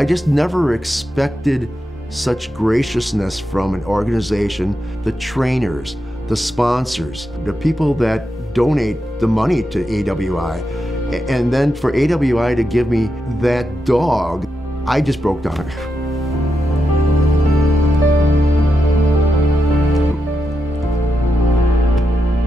I just never expected such graciousness from an organization, the trainers, the sponsors, the people that donate the money to AWI. And then for AWI to give me that dog, I just broke down.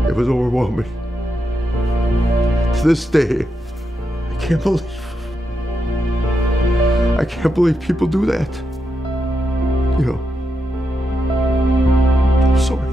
It was overwhelming. To this day, I can't believe. I can't believe people do that. You know. I'm sorry.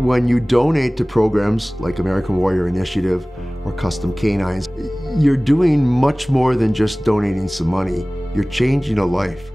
When you donate to programs like American Warrior Initiative or Custom Canines, you're doing much more than just donating some money. You're changing a life.